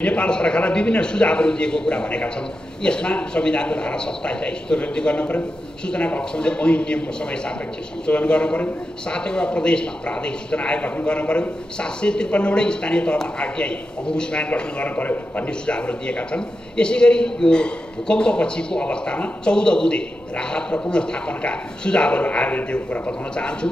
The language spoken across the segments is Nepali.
नेपाल सरकारलाई विभिन्न सुझावहरू दिएको कुरा भनेका छन्। यसमा संविधानको धारा सत्ताइसलाई स्थिरवृद्धि गर्न पर्यो। सूचनाको हक ऐन नियमको समय सापेक्ष संशोधन गर्न पर्यो। सातैवटा प्रदेशमा प्रादेशिक सूचना आयोग गठन गर्न पर्यो। सात सय त्रिपन्नवटै स्थानीय तहमा आरटिआई अम्बुसम्यान गठन गर्न पर्यो भन्ने सुझावहरू दिएका छन्। यसै गरी यो भूकम्पपछिको अवस्थामा चौध बुधे राहत र पुनर्स्थापनका सुझावहरू आयोगले दिएको कुरा बताउन चाहन्छु।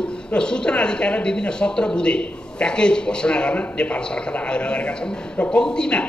र सूचना अधिकारलाई विभिन्न सत्र बुधे प्याकेज घोषणा गर्न नेपाल सरकारलाई आग्रह गरेका छन् र कम्तीमा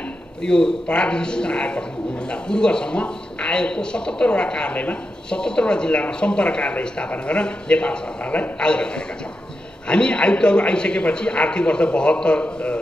यो प्राविधिक सूचना आयोग गठन हुनुभन्दा पूर्वसम्म आयोगको सतहत्तरवटा कार्यालयमा सतहत्तरवटा जिल्लामा सम्पर्क कार्यालय स्थापना गर्न नेपाल सरकारलाई आग्रह गरेका छौँ हामी आयुक्तहरू आइसकेपछि आर्थिक वर्ष बहत्तर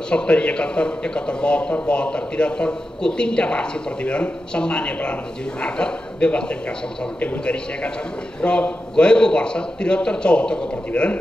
सत्तरी एकहत्तर एकहत्तर बहत्तर बहत्तर त्रिहत्तरको तिनवटा वार्षिक प्रतिवेदन सम्मान्य प्रधानमन्त्रीज्यू मार्फत व्यवस्थापिका संस्थामा टेबल गरिसकेका छन् र गएको वर्ष त्रिहत्तर चौहत्तरको प्रतिवेदन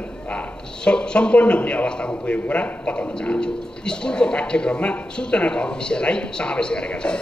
सम्पन्न हुने अवस्थामा पुगेको कुरा बताउन चाहन्छु। स्कुलको पाठ्यक्रममा सूचनाको हक विषयलाई समावेश गरेका छौँ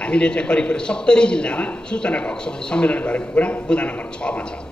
हामीले चाहिँ करिब करिब सत्तरी जिल्लामा सूचनाको हक सम्बन्धी सम्मेलन गरेको कुरा बुदा नम्बर छमा छ।